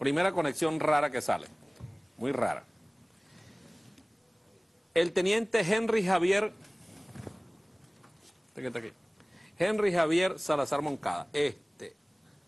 Primera conexión rara que sale, muy rara. El teniente Henry Javier, este aquí, Henry Javier Salazar Moncada, este,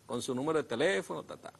con su número de teléfono, ta, ta,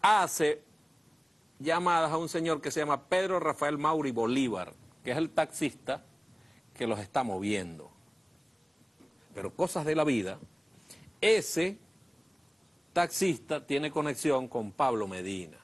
hace llamadas a un señor que se llama Pedro Rafael Mauri Bolívar, que es el taxista que los está moviendo. Pero cosas de la vida, ese taxista tiene conexión con Pablo Medina,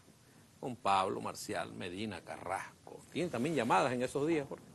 con Pablo Marcial Medina Carrasco. Tiene también llamadas en esos días. Porque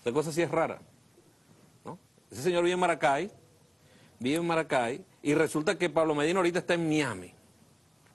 esa cosa sí es rara. ¿no? Ese señor vive en Maracay, vive en Maracay, y resulta que Pablo Medina ahorita está en Miami.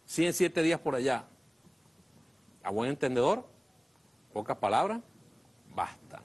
107 días por allá. A buen entendedor, pocas palabras, basta.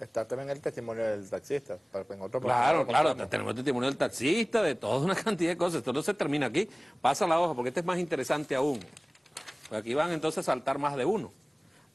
Está también el testimonio del taxista. En otro claro, claro, tenemos el testimonio del taxista, de toda una cantidad de cosas. Esto no se termina aquí. Pasa la hoja, porque este es más interesante aún. Pues aquí van entonces a saltar más de uno.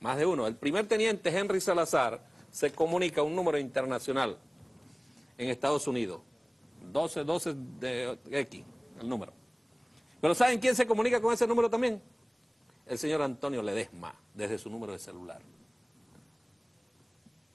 Más de uno. El primer teniente Henry Salazar se comunica un número internacional en Estados Unidos. 12, 12 de X, el número. Pero ¿saben quién se comunica con ese número también? El señor Antonio Ledesma, desde su número de celular.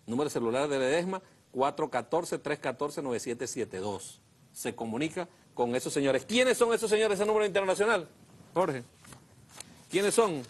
Número celular de Ledesma, 414-314-9772. Se comunica con esos señores. ¿Quiénes son esos señores, ese número internacional? Jorge. ¿Quiénes son?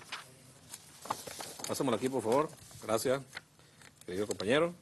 Pásamelo aquí, por favor. Gracias, querido compañero.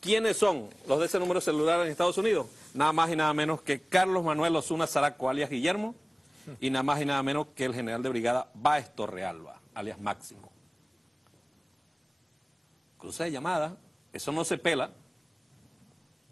¿Quiénes son los de ese número celular en Estados Unidos? Nada más y nada menos que Carlos Manuel Osuna Zaraco, alias Guillermo, y nada más y nada menos que el general de brigada Baez Torrealba, alias Máximo. Cruza de llamada, eso no se pela.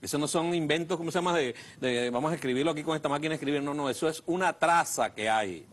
Eso no son inventos, ¿cómo se llama? De, vamos a escribirlo aquí con esta máquina de escribir. No, no, eso es una traza que hay.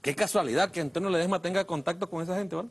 Qué casualidad que Antonio Ledesma tenga contacto con esa gente, ¿vale?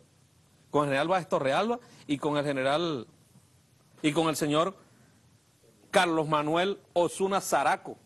Con el general Baesto Realba y con el general y con el señor Carlos Manuel Osuna Zaraco.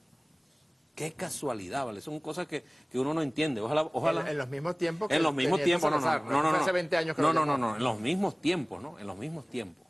Qué casualidad, ¿vale? Son cosas que, uno no entiende. Ojalá, ojalá. En, los mismos tiempos que En los mismos tiempos, no, no, no, no, Hace 20 años que no, no, no, no, en los mismos tiempos, ¿no? En los mismos tiempos.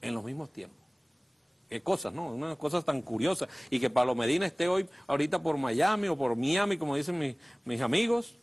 En los mismos tiempos. Qué cosas, ¿no? Unas cosas tan curiosas. Y que Pablo Medina esté hoy, ahorita por Miami o por Miami, como dicen mis, mis amigos,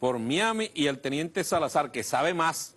por Miami, y el teniente Salazar, que sabe más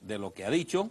de lo que ha dicho,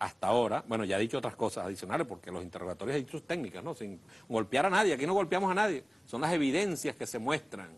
hasta ahora, bueno, ya he dicho otras cosas adicionales, porque los interrogatorios hay sus técnicas, ¿no? Sin golpear a nadie, aquí no golpeamos a nadie, son las evidencias que se muestran.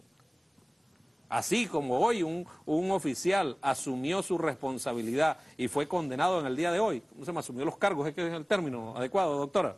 Así como hoy un, oficial asumió su responsabilidad y fue condenado en el día de hoy, ¿cómo se llama? Asumió los cargos, es que es el término adecuado, doctora.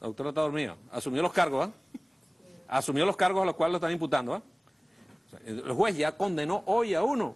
Doctora está dormida. Asumió los cargos, ¿ah? Asumió los cargos a los cuales lo están imputando, ¿ah? El juez ya condenó hoy a uno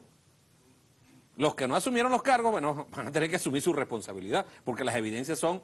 los que no asumieron los cargos, bueno, van a tener que asumir su responsabilidad, porque las evidencias son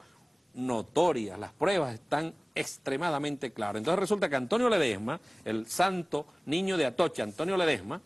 notorias, las pruebas están extremadamente claras. Entonces resulta que Antonio Ledesma, el santo niño de Atocha, Antonio Ledesma,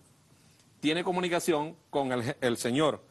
tiene comunicación con el, señor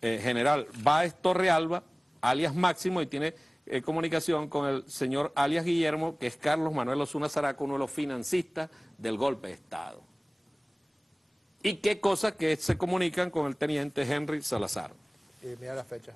eh, general Báez Torrealba, alias Máximo, y tiene eh, comunicación con el señor alias Guillermo, que es Carlos Manuel Osuna Zaraco, uno de los financistas del golpe de Estado y qué cosas que se comunican con el teniente Henry Salazar. Y mira las fechas.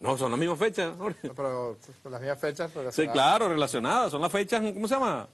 No, son las mismas fechas. pero las mismas fechas relacionadas. Sí, claro, relacionadas. Son las fechas, ¿cómo se llama?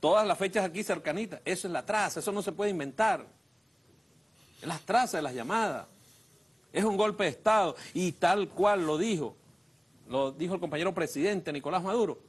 Todas las fechas aquí cercanitas. Eso es la traza, eso no se puede inventar. Es las trazas de las llamadas. Es un golpe de Estado. Y tal cual lo dijo, lo dijo el compañero presidente Nicolás Maduro.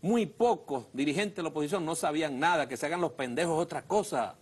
Muy pocos dirigentes de la oposición no sabían nada, que se hagan los pendejos otra cosa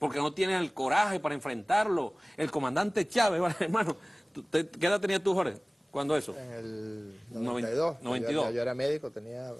porque no tienen el coraje para enfrentarlo. El comandante Chávez, hermano, ¿qué edad tenías tú, Jorge? ¿Cuándo eso? En el 92. 92. Yo, era médico, tenía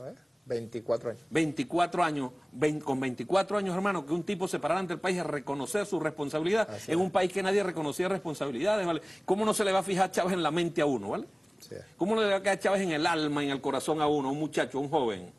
24 años. 24 años, con 24 años, hermano, que un tipo se parara ante el país a reconocer su responsabilidad en un país que nadie reconocía responsabilidades, ¿vale? ¿Cómo no se le va a fijar Chávez en la mente a uno, ¿vale? ¿Cómo no le va a quedar Chávez en el alma, en el corazón a uno, a un muchacho, a un joven?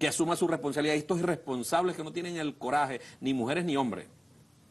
Que asuma su responsabilidad. Estos irresponsables que no tienen el coraje, ni mujeres ni hombres,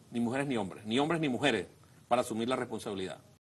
ni mujeres ni hombres, ni hombres ni mujeres, para asumir la responsabilidad.